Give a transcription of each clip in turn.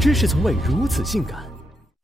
真是从未如此性感。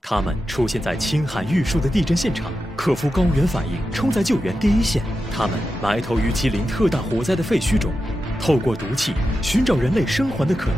他们出现在青海玉树的地震现场，克服高原反应，冲在救援第一线。他们埋头于吉林特大火灾的废墟中，透过毒气寻找人类生还的可能。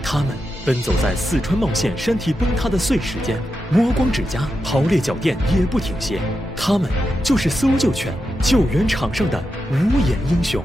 他们奔走在四川茂县山体崩塌的碎石间，磨光指甲，刨裂脚垫也不停歇。他们就是搜救犬，救援场上的无眼英雄。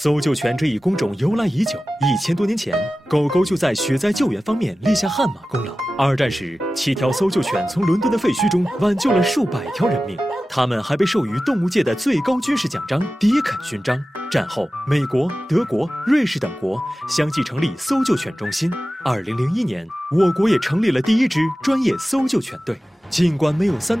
搜救犬这一工种由来已久，一千多年前，狗狗就在雪灾救援方面立下汗马功劳。二战时，七条搜救犬从伦敦的废墟中挽救了数百条人命，它们还被授予动物界的最高军事奖章——迪肯勋章。战后，美国、德国、瑞士等国相继成立搜救犬中心。二零零一年，我国也成立了第一支专业搜救犬队。尽管没有三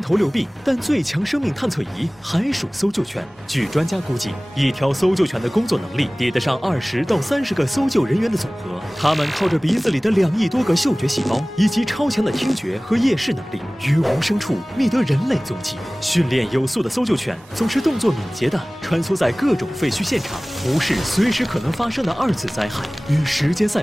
头六臂，但最强生命探测仪还属搜救犬。据专家估计，一条搜救犬的工作能力抵得上二十到三十个搜救人员的总和。它们靠着鼻子里的两亿多个嗅觉细胞，以及超强的听觉和夜视能力，于无声处觅得人类踪迹。训练有素的搜救犬总是动作敏捷地穿梭在各种废墟现场，无视随时可能发生的二次灾害，与时间赛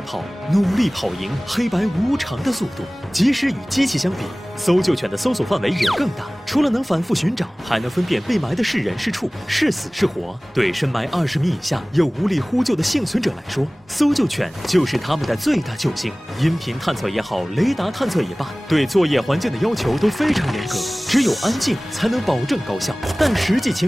跑，努力跑赢黑白无常的速度。即使与机器相比，搜救犬的搜索范围也更大，除了能反复寻找，还能分辨被埋的是人是畜，是死是活。对深埋二十米以下又无力呼救的幸存者来说，搜救犬就是他们的最大救星。音频探测也好，雷达探测也罢，对作业环境的要求都非常严格，只有安静才能保证高效。但实际情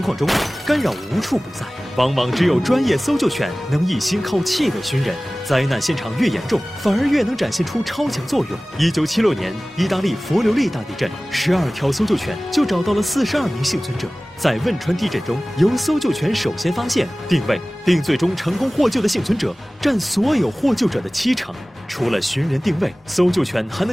况中，干扰无处不在，往往只有专业搜救犬能一心靠气味寻人。灾难现场越严重，反而越能展现出超强作用。一九七六年，意大利佛留利大地震，十二条搜救犬就找到了四十二名幸存者。在汶川地震中，由搜救犬首先发现、定位，并最终成功获救的幸存者占所有获救者的七成。除了寻人定位，搜救犬还能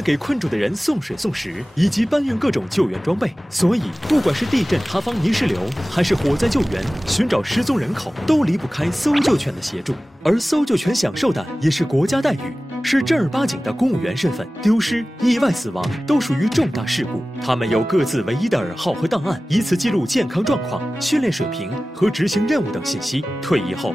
给困住的人送水送食，以及搬运各种救援装备。所以，不管是地震塌方泥石流，还是火灾救援、寻找失踪人口，都离不开搜救犬的协助。而搜救犬享受的也是国家待遇，是正儿八经的公务员身份。丢失、意外死亡都属于重大事故，他们有各自唯一的耳号和档案，以此记录健康状况、训练水平和执行任务等信息。退役后，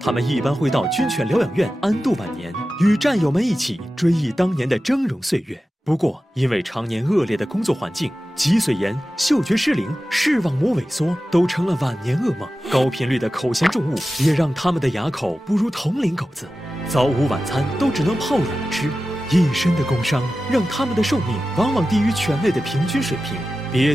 他们一般会到军犬疗养院安度晚年，与战友们一起追忆当年的峥嵘岁月。不过，因为常年恶劣的工作环境，脊髓炎、嗅觉失灵、视网膜萎缩都成了晚年噩梦。高频率的口腔重物也让他们的牙口不如同龄狗子，早午晚餐都只能泡软吃。一身的工伤让他们的寿命往往低于犬类的平均水平。别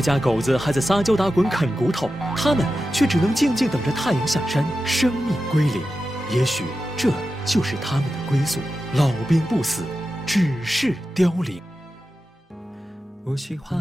家狗子还在撒娇打滚啃骨头，他们却只能静静等着太阳下山，生命归零。也许这就是他们的归宿：老兵不死，只是凋零。我喜欢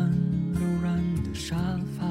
柔软的沙发，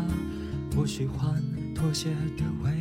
我喜欢拖鞋的味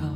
道，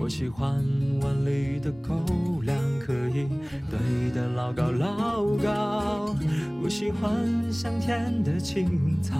我喜欢碗里的狗粮可以堆得老高老高，我喜欢香甜的青草，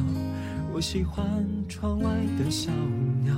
我喜欢窗外的小鸟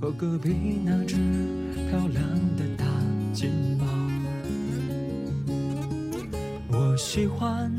和隔壁那只漂亮的大金毛，我喜欢。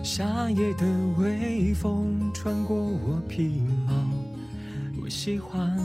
夏夜的微风穿过我皮毛，我喜欢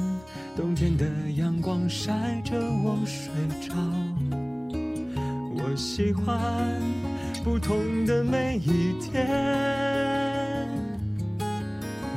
冬天的阳光晒着我睡着。我喜欢不同的每一天，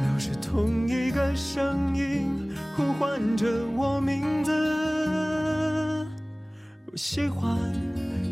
都是同一个声音呼唤着我名字。我喜欢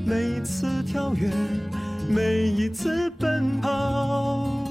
每一次跳跃。每一次奔跑，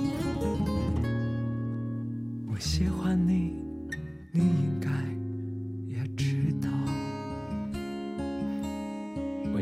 我喜欢你，你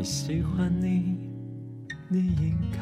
喜欢你，你应该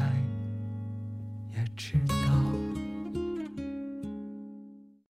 也知道。